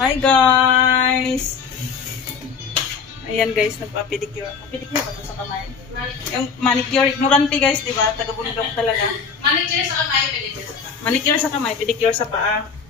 Hi guys! Ayan guys, nagpa-pedicure. Pedicure ba ito sa kamay? Yung manicure, ignorante guys, di ba? Taga-bundok talaga. Manicure sa kamay, pedicure sa paa. Manicure sa kamay, pedicure sa paa.